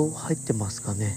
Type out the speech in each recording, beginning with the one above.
音入ってますかね。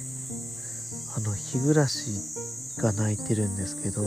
あの日暮らしが鳴いてるんですけど、え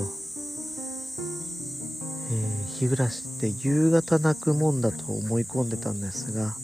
ー、日暮らしって夕方鳴くもんだと思い込んでたんですが、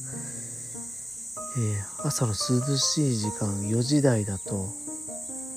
えー、朝の涼しい時間4時台だと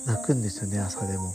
泣くんですよね朝でも。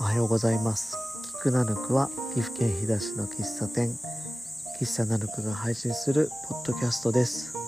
おはようございます。菊ナヌクは岐阜県飛騨市の喫茶店。喫茶ナヌクが配信するポッドキャストです、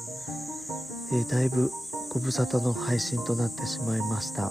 えー、だいぶご無沙汰の配信となってしまいました。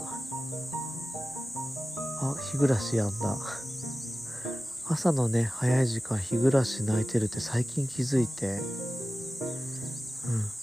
あ日暮らしやんだ。朝のね早い時間日暮らし泣いてるって最近気づいて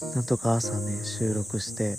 うんなんとか朝ね収録して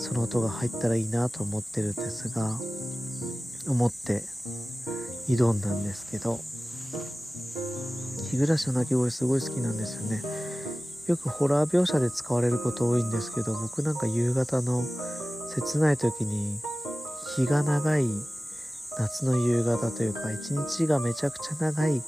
その音が入ったらいいなと思ってるんですが思って挑んだんですけど日暮らしの鳴き声すごい好きなんですよね。よくホラー描写で使われること多いんですけど僕なんか夕方の切ない時に日が長い夏の夕方というか一日がめちゃくちゃ長い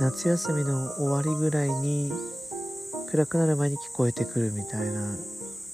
夏休みの終わりぐらいに暗くなる前に聞こえてくるみたいな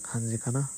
感じかな。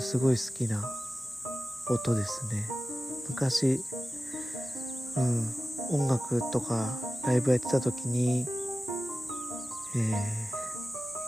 すごい好きな音ですね。昔うん音楽とかライブやってた時にえー、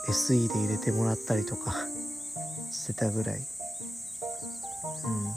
SE で入れてもらったりとか してたぐらい、うん、好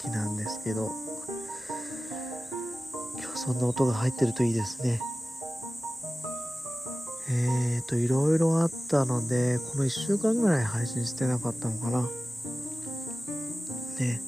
きなんですけど。今日そんな音が入ってるといいですね。えーといろいろあったのでこの1週間ぐらい配信してなかったのかな。ね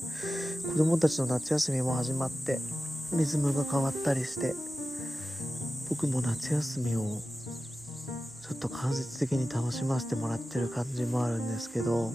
子供たちの夏休みも始まってリズムが変わったりして僕も夏休みをと間接的に楽しませてもらってる感じもあるんですけどうん、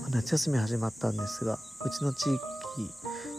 まあ、夏休み始まったんですがうちの地域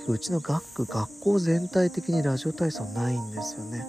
うちの学区学校全体的にラジオ体操ないんですよね、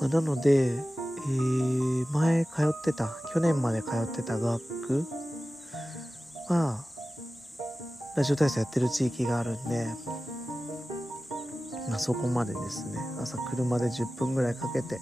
まあ、なので、えー、前通ってた去年まで通ってた学区はラジオ体操やってる地域があるんでまあ、そこまでですね。朝車で10分ぐらいかけて、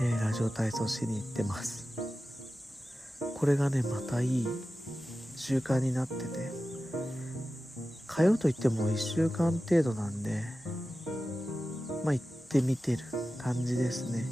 えー、ラジオ体操しに行ってます。これがねまたいい習慣になってて通うといっても1週間程度なんでまあ行ってみてる感じですね。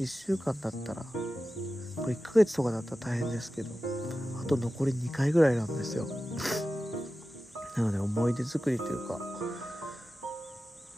1週間だったらこれ1ヶ月とかだったら大変ですけどあと残り2回ぐらいなんですよ。なので思い出作りというか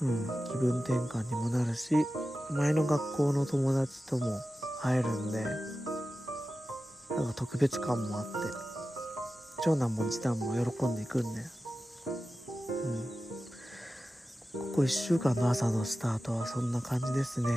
うん、気分転換にもなるし前の学校の友達とも会えるんでなんか特別感もあって長男も次男も喜んでいくんで、うん、ここ1週間の朝のスタートはそんな感じですね。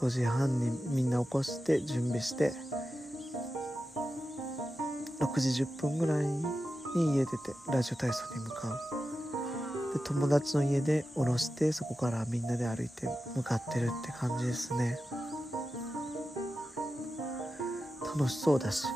5時半にみんな起こして準備して6時10分ぐらいに家出てラジオ体操に向かう。で友達の家で降ろしてそこからみんなで歩いて向かってるって感じですね。楽しそうだし。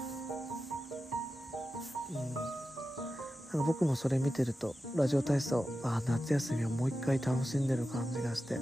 うん。なんか僕もそれ見てるとラジオ体操あ夏休みをもう一回楽しんでる感じがして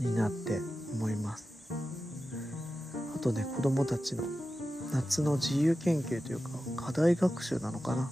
いいなって思います。あとね子供たちの夏の自由研究というか課題学習なのかな。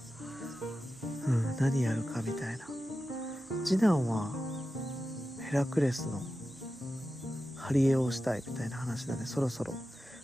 うん、何やるかみたいな。次男はヘラクレスの貼り絵をしたいみたいな話なんでそろそろ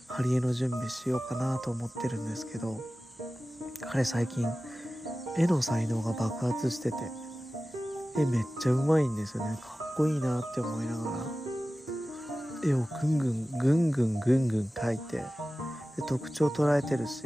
貼り絵の準備しようかなと思ってるんですけど彼最近絵の才能が爆発してて絵めっちゃうまいんですよね。かっこいいなって思いながら。絵をぐんぐんぐんぐんぐんぐん描いてで特徴捉えてるし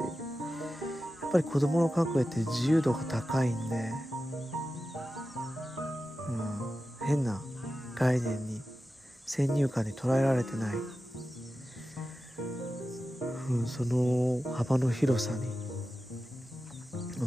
っぱり子供の描く絵って自由度が高いんで、うん、変な概念に先入観に捉えられてない、うん、その幅の広さに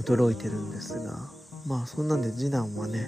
驚いてるんですがまあそんなんで次男はね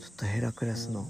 ちょっとヘラクレスの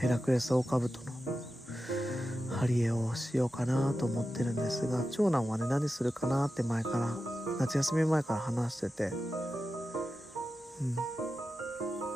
ヘラクレスオオカブトの貼り絵をしようかなと思ってるんですが長男はね何するかなって前から夏休み前から話してて。うん。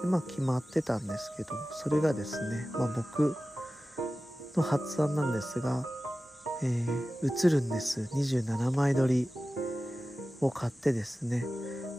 でまあ決まってたんですけどそれがですね、まあ、僕の発案なんですが、えー、映るんです。27枚撮りを買ってですね、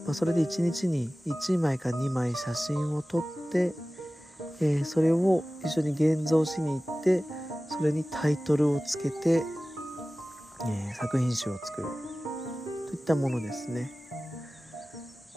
まあ、それで1日に1枚か2枚写真を撮って、えー、それを一緒に現像しに行ってそれにタイトルをつけて、えー、作品集を作る。といったものですね。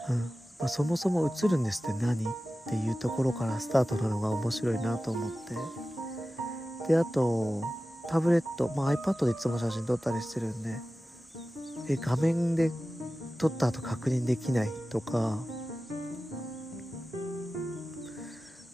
うん。まあ、そもそも映るんですって何っていうところからスタートなのが面白いなと思って。であとタブレット、まあ、iPad でいつも写真撮ったりしてるんでえ画面で撮った後確認できないとか、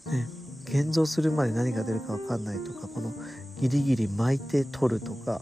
ね、現像するまで何が出るか分かんないとかこのギリギリ巻いて撮るとか。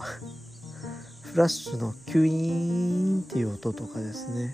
フラッシュのキュイーンっていう音とかですね。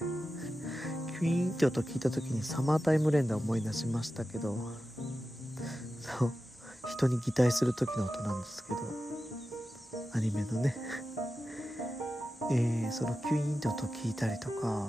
キュイーンって音聞いた時にサマータイム連打思い出しましたけどそう人に擬態する時の音なんですけどアニメのね。えー、そのキュイーンって音聞いたりとか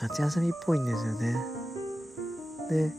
夏休みっぽいんですよね。で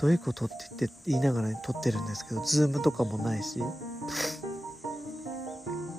どういうことって言って言いながら撮ってるんですけどズームとかもないし、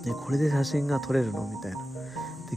ね、これで写真が撮れるの？みたいな。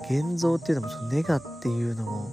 で現像っていうのもちょっとネガっていうのを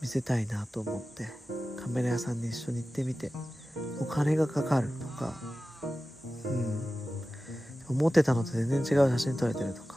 見せたいなと思ってカメラ屋さんに一緒に行ってみてお金がかかるとかうん。思ってたのと全然違う写真撮れてるとか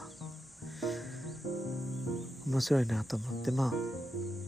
面白いなと思ってまあ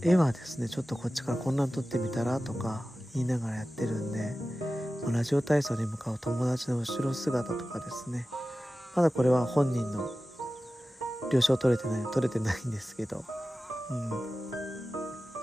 絵はですねちょっとこっちからこんなん撮ってみたらとか言いながらやってるんで、ラジオ体操に向かう友達の後ろ姿とかですねまだこれは本人の了承取れてない取れてないんですけど。うん。ま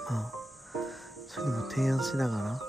あそういうのも提案しながら。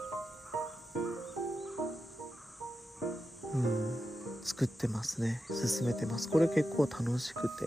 うん。作ってますね。進めてます。これ結構楽しくて。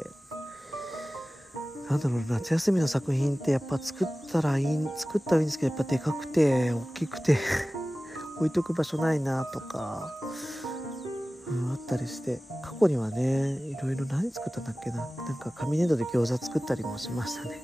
なんだろう夏休みの作品ってやっぱ作ったらいい作ったらいいんですけどやっぱでかくて大きくて 置いとく場所ないなとか、うん、あったりして過去にはねいろいろ何作ったんだっけな。なんか紙粘土で餃子作ったりもしましたね。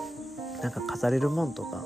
なんか飾れるもんとか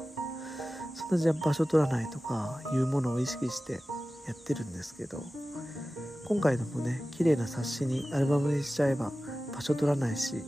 そんなじゃ場所取らないとかいうものを意識してやってるんですけど今回のもね綺麗な冊子にアルバムにしちゃえば場所取らないし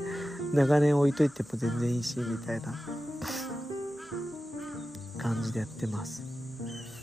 長年置いといても全然いいしみたいな感じでやってます。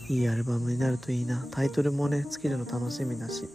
いいアルバムになるといいな。タイトルもねつけるの楽しみだし。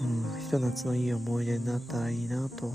うんひと夏のいい思い出になったらいいなと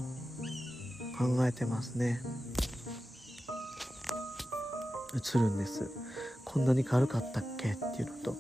考えてますね。映るんです。こんなに軽かったっけ？っていうのと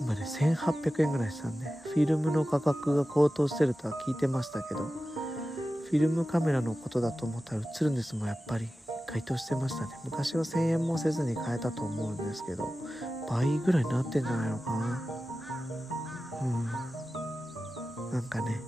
今ね1800円ぐらいしたんでフィルムの価格が高騰してるとは聞いてましたけどフィルムカメラのことだと思ったら映るんですもんやっぱり。該当してましたね。昔は1000円もせずに買えたと思うんですけど倍ぐらいになってんじゃないのかな。うん。なんかね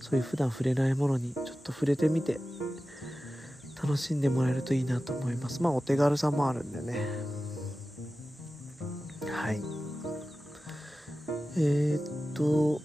そういう普段触れないものにちょっと触れてみて楽しんでもらえるといいなと思います。まあお手軽さもあるんでね。はい。えー、っと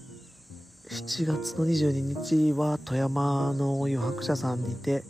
7月の22日は富山の余白者さんにて、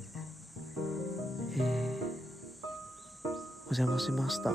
お邪魔しました。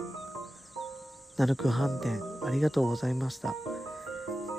ナルク飯店ありがとうございました。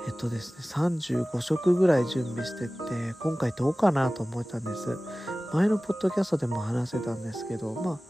えっとですね35食ぐらい準備してって今回どうかなと思ったんです。前のポッドキャストでも話せたんですけどま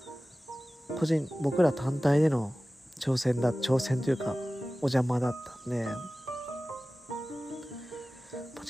あ個人僕ら単体での挑戦だ挑戦というかお邪魔だったんで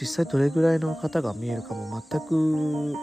実際どれぐらいの方が見えるかも全く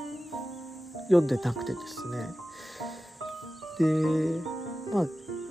読んでなくてですね。でまあ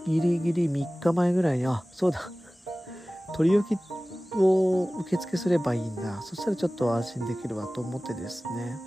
ギリギリ3日前ぐらいにあそうだ。取り置きを受付すればいいんだ。そしたらちょっと安心できるわと思ってですね。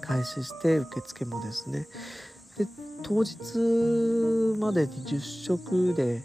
開始して受付もですね。で当日までに10食で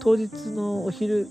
当日のお昼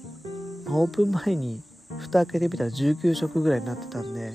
オープン前に蓋開けてみたら19食ぐらいになってたんで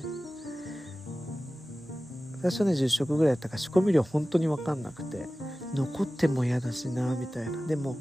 最初ね10食ぐらいやったから仕込み量本当に分かんなくて残っても嫌だしなみたいな。でも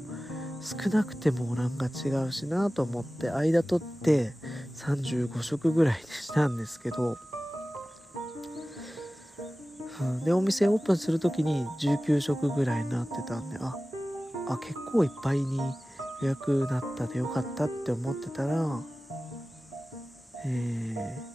少なくてもおらんが違うしなと思って間取って35食ぐらいにしたんですけど、うん、でお店オープンする時に19食ぐらいになってたんでああ結構いっぱいに予約なったでよかったって思ってたらえー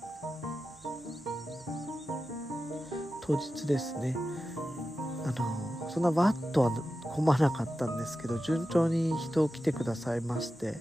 当日ですね。あのそんなわっとは混まなかったんですけど順調に人を来てくださいまして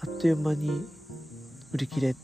あっという間に売り切れっ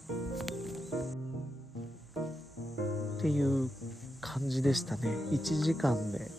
ていう感じでしたね。1時間で、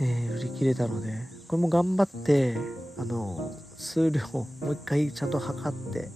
えー、売り切れたのでこれも頑張ってあの数量もう一回ちゃんと測って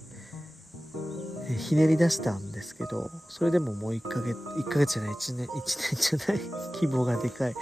ひねり出したんですけどそれでももう1ヶ月1ヶ月じゃない1年1年じゃない 規模がでかい。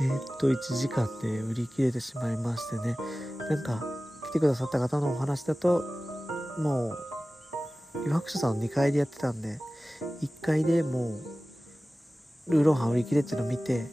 えー、っと1時間で売り切れてしまいましてね。なんか来てくださった方のお話だともう予約者さん2階でやってたんで1階でもうルーローハン売り切れっていうのを見て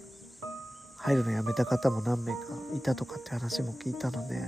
入るのやめた方も何名かいたとかって話も聞いたので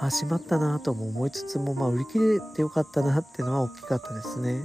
あしまったなとも思いつつも、まあ、売り切れてよかったなっていうのは大きかったですね。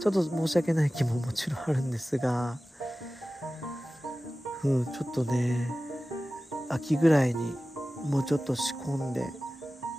ちょっと申し訳ない気ももちろんあるんですがうんちょっとね秋ぐらいにもうちょっと仕込んで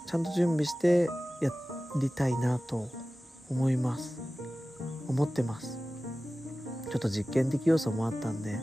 ちゃんと準備してやりたいなと思います。思ってます。ちょっと実験的要素もあったんで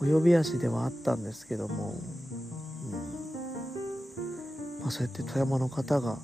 及び足ではあったんですけどもまあ、そうやって富山の方が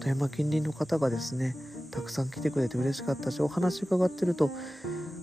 富山近隣の方がですねたくさん来てくれて嬉しかったしお話伺ってると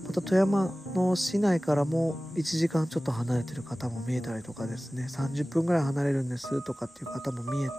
また富山の市内からも1時間ちょっと離れてる方も見えたりとかですね30分ぐらい離れるんですとかっていう方も見えて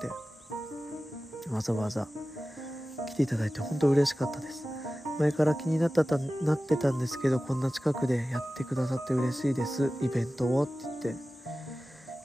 わざわざ来ていただいて本当嬉しかったです。前から気になったたなってたんですけどこんな近くでやってくださって嬉しいです。イベントをって言っ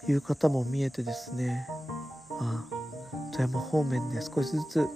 ていう方も見えてですねあ富山方面で少しずつ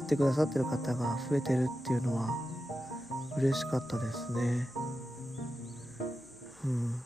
知ってくださってる方が増えてるっていうのは嬉しかったですね。うん。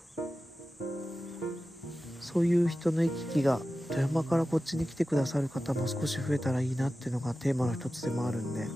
そういう人の行き来が富山からこっちに来てくださる方も少し増えたらいいなっていうのがテーマの一つでもあるんで。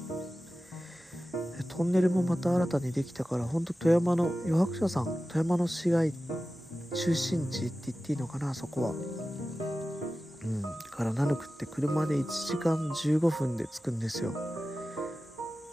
トンネルもまた新たにできたから本当富山の余白者さん富山の市街中心地って言っていいのかなそこは。からナヌクって車で1時間15分で着くんですよ。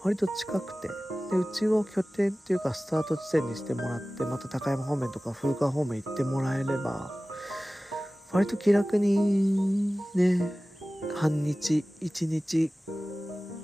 割と近くて。でうちを拠点っていうかスタート地点にしてもらってまた高山方面とか古川方面行ってもらえれば割と気楽にね半日1日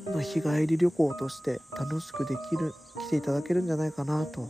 の日帰り旅行として楽しくできる来ていただけるんじゃないかなと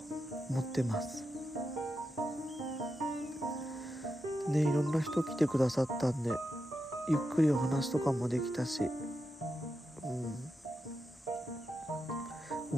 思ってます。ねいろんな人来てくださったんでゆっくりお話とかもできたし、うん、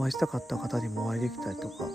お会いしたかった方にもお会いできたりとか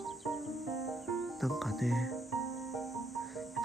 なんかねやっ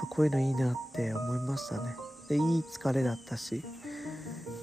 ぱこういうのいいなって思いましたね。でいい疲れだったし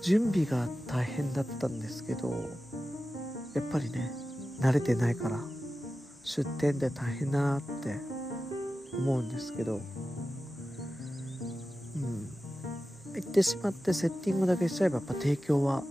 準備が大変だったんですけどやっぱりね慣れてないから出店で大変だなって思うんですけどってしまってセッティングだけしちゃえばやっぱ提供は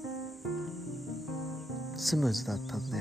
スムーズだったんで、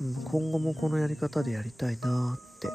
うん、今後もこのやり方でやりたいなって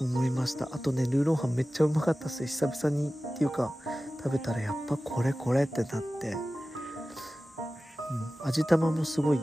思いました。あとねルーローハンめっちゃうまかったっす久々にっていうか食べたらやっぱこれこれってなって、うん、味玉もすごい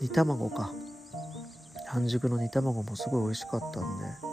煮卵か。半熟の煮卵もすごい美味しかったんで。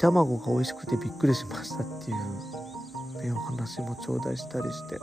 卵が美味しくてびっくりしましたっていう、ね、お話も頂戴したりして。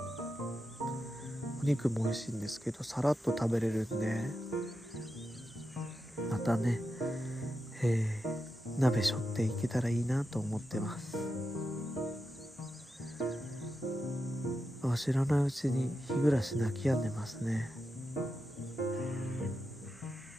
お肉も美味しいんですけどさらっと食べれるんで。またね、えー、鍋しょっていけたらいいなと思ってます。知らないうちに日暮らし泣き止んでますね。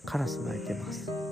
カラス鳴いてます。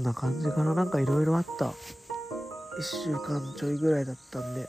んな感じかな。なんかいろいろあった。1週間ちょいぐらいだったんで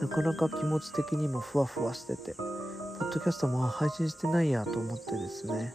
なかなか気持ち的にもふわふわしててポッドキャストも配信してないやと思ってですね、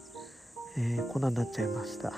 えー、こんなになっちゃいました。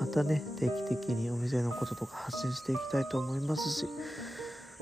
またね定期的にお店のこととか発信していきたいと思いますし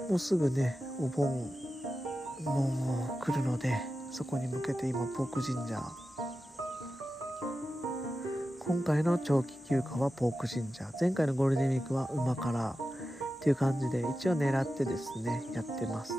もうすぐねお盆も来るのでそこに向けて今ポークジンジャー今回の長期休暇はポークジンジャー。前回のゴールデンウィークは馬から。っていう感じで一応狙ってですねやってます。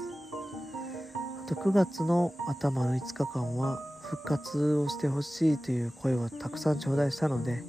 あと9月の頭の5日間は復活をしてほしいという声をたくさん頂戴したので、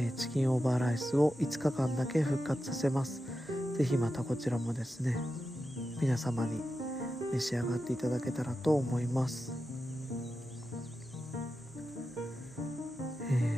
えー、チキンオーバーライスを5日間だけ復活させます。是非またこちらもですね皆様に召し上がっていただけたらと思います。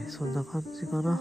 そんな感じかな。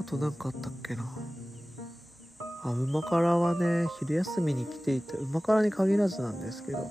あと何かあったっけな。あ馬からはね昼休みに来ていた。馬からに限らずなんですけど。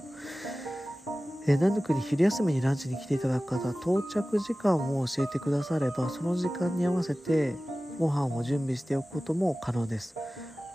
えー、南国に昼休みにランチに来ていただく方到着時間を教えてくださればその時間に合わせてご飯を準備しておくことも可能です、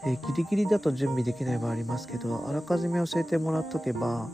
え、ギリギリだと準備できない場合ありますけどあらかじめ教えてもらっとけば、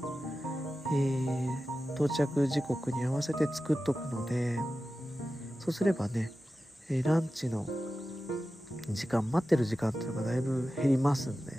えー、到着時刻に合わせて作っとくのでそうすればね、えランチの時間待ってる時間っていうのがだいぶ減りますんで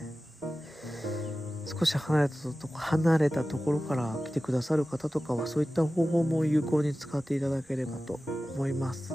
少し離れたと離れたところから来てくださる方とかはそういった方法も有効に使っていただければと思います。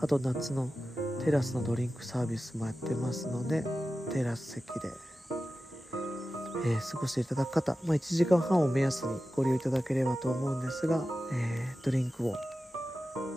あと夏のテラスのドリンクサービスもやってますのでテラス席で、えー、過ごしていただく方、まあ、1時間半を目安にご利用いただければと思うんですが、えー、ドリンクを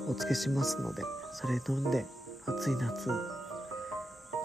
お付けしますのでそれ飲んで暑い夏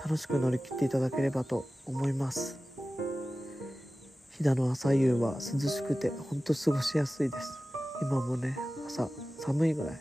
楽しく乗り切っていただければと思います。飛騨の朝夕は涼しくてほんと過ごしやすいです。今もね朝寒いぐらい。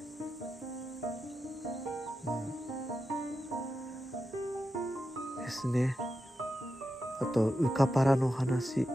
うん。ですね。あとウカパラの話。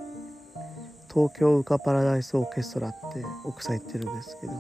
東京ウカパラダイスオーケストラって奥さん言ってるんですけど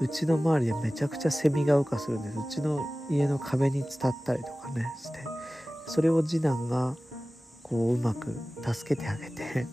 うちの周りでめちゃくちゃセミが羽化するんです。うちの家の壁に伝ったりとかねして。それを次男がこううまく助けてあげて、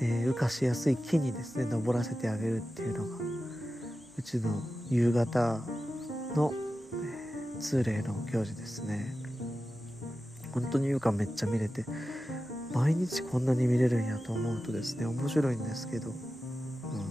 えー、羽化しやすい木にですね登らせてあげるっていうのがうちの夕方の、え、通例の行事ですね。本当に羽化めっちゃ見れて毎日こんなに見れるんやと思うとですね面白いんですけど、うん、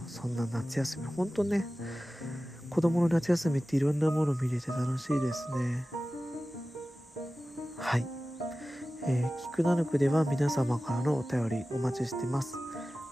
そんな夏休み本当ね子供の夏休みっていろんなもの見れて楽しいですねはい。えー、キクナヌクでは皆様からのお便りお待ちしてます。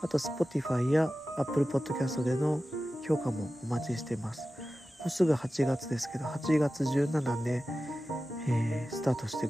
あと、Spotify や Apple Podcast での評価もお待ちしてます。もうすぐ8月ですけど、8月17で、えー、スタートして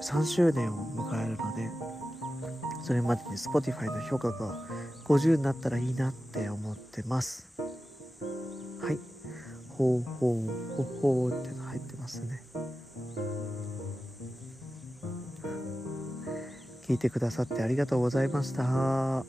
3周年を迎えるので、それまでに Spotify の評価が50になったらいいなって思ってます。はい。ほうほうほほうっての入ってますね。聞いてくださってありがとうございました。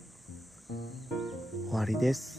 終わりです。